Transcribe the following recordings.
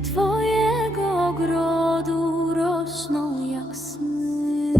Kwiaty Twojego ogrodu rosną jak sny.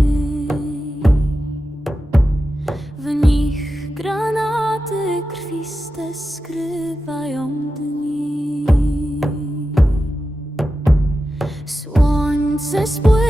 W nich granaty krwiste skrywają dni. Słońce spływa.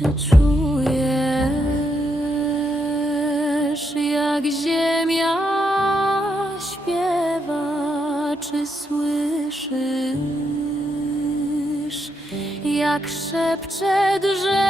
się czujesz, jak ziemia śpiewa, czy słyszysz, jak szepcze drzewa?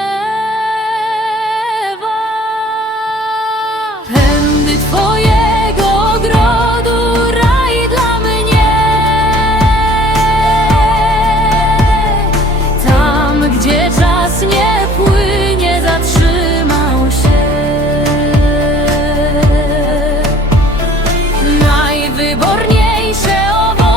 Tędy twoje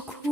spokój.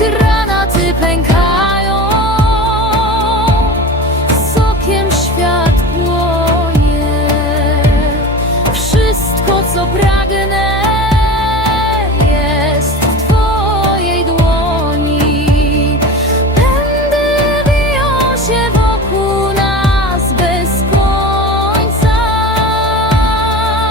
Granaty pękają.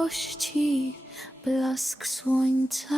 miłości blask słońca.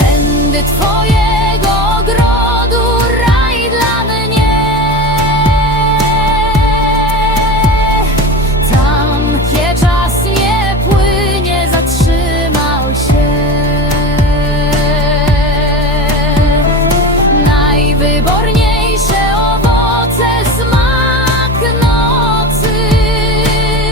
Będę twoje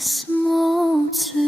small to